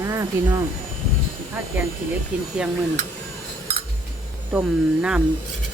อ่าพี่น้องข้าวแกงขี้เล็กกินเทียงมือนต้มน้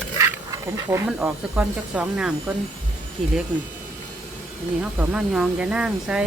ำขมๆมันออกสะก้อนจักสองน้ำก้นขี้เล็กนี่อันนี้เขาก็มายองยานั่งใส่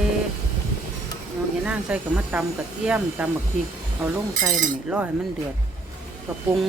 ยองยานั่งใส่ก็มาตำกระเทียมตำบักพริกเอาลงใส่นี่รอให้มันเดือดก็ปรุง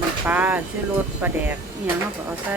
น้ำปลาชูรสปลาแดกอหย่างเขาก็เอาใส่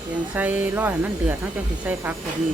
เพียงใส่รอให้มันเดือดเขาจังสิใส่ผักพวกนี้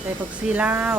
ใส่ผักซีลาว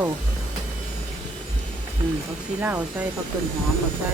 ผักซีลาวใส่ผักต้นหอมเอาใส่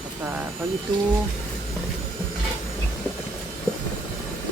แล้วก็ผักอีตู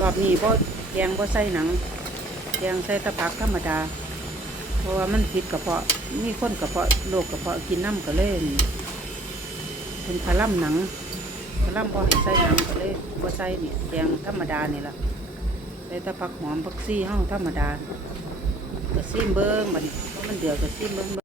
รอบนี้พ่แกงพ่ใส่หนังแกงใส่ตะผักธรรมดา เพราะว่ามันผิดกระเพาะมีคนกระเพาะโรคกระเพาะกินน้ำก็เลยเป็นพะล่ำหนังพะล่ำพอให้ใส่หนังก็เลยพ่ใส่เนี่ยแกงธรรมดานี่แหละใส่ตะผักหอมผักซีเฮาธรรมดาก็ซิมเบิ้งบัดนี้เพราะมันเดือดก็ซิมเบิ้ง